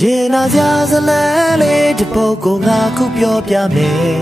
ရင်နာစရာဇလန်းလေးတစ်ပုဒ်ကိုငါခုပြောပြမယ်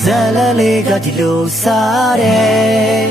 ဇလန်းလေးကဒီလိုစားတယ်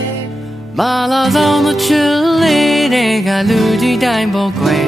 မာလာဆောင်မချစ်လေးတွေကလူကြီးတိုင်းပေါ်ခွေ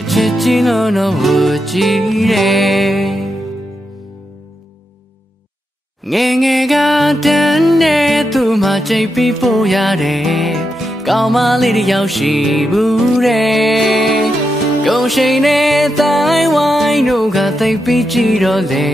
အချစ်ကြီးလို့တော့ဝကြည့်တယ်ငယ်ငယ်ကတန်းတဲ့သူမှချိန်ပြီးပို့ရတယ်ကောင်းမလေးတယောက်ရှိဘူးတဲ့ ကုန်ရှိန်နဲ့တိုင်းဝိုင်းတို့ကသိပြီးကြည့်တော့လေ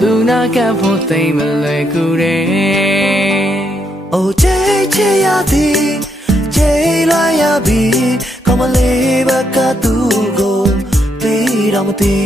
သူနာကဖို့သိမလွယ်ကူတယ် Oh ချေချေရသည်ချေလာရပြီကောင်းမလေးဘကသူကိုသိတော့မသိ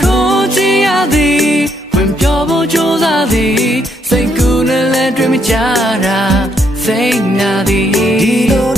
ခိုးချရသည်ဝင်ပြောဖို့ကြိုးစားသည်စိတ်ကူးနဲ့လည်းတွေ့မကြတာစိတ်နာသည်ဒီလို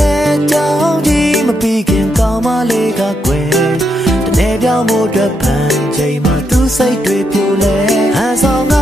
ဖို့အတွက်ဖန်ချိန်မှာသူစိတ်တွေပြိုလဲဟန်ဆောင်က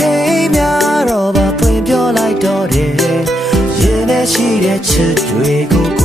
တိမ်များတော့ပါဖွင့်ပြောလိုက်တော့တယ်ရင်ထဲရှိတဲ့ချစ်တွေကို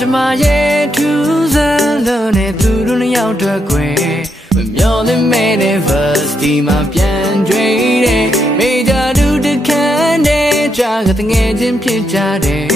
ကျမရဲ့ထူးဆန်းလို့နဲ့သူတို့နှစ်ယောက်တွေ့ခွေမမျော်လင့်မဲ့တဲ့ verse ဒီမှာပြန်ကြွေးတဲ့မေဂျာဒူတခန်းတဲ့ကြာကတငယ်ချင်းဖြစ်ကြတဲ့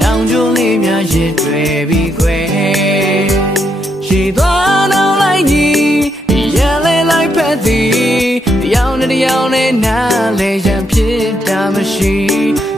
နောင်ကျိုးလေးများရစ်တွေ့ပြီးခွေရှိသွားတော့လိုက်ကြီးရလဲလိုက်ဖက်သည်တယောက်နဲ့တယောက်နဲ့နားလဲရန်ဖြစ်တာမရှိ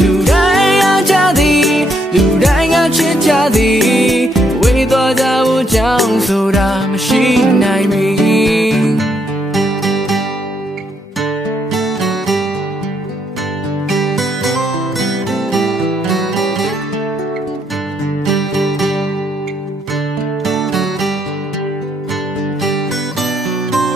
လူတိုင်းအားကြသည်လူတိုင်းကချ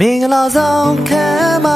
မင်္ဂလာဆောင်ခံမ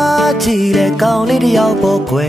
ကြည့်တဲ့ကောင်းလေးတယောက်ပေါ်ခွဲ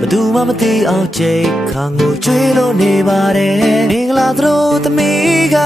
ဘသူမှမသိအောင်ချိန်ခံကိုကျွေးလို့နေပါတယ်မင်္ဂလာသတို့သမီးက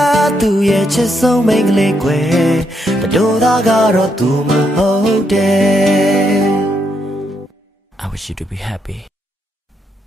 သူ့ရဲ့ချစ်ဆုံးမိန်းကလေးခွဲဘတို့သားကတော့သူမဟုတ်တယ် I wish you to be happy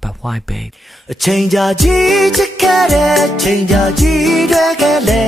but why babe အချိန်ကြာကြီးချစ်ခဲ့တဲ့ချိန်ကြာကြီးတွေခဲ့လေ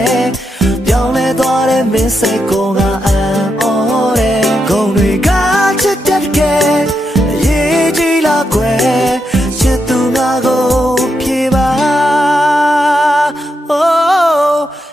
ပြောင်းလဲသွားတဲ့မင်းစိတ်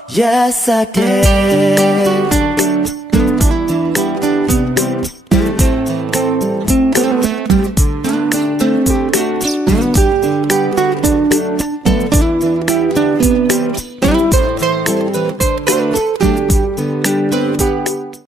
yes I did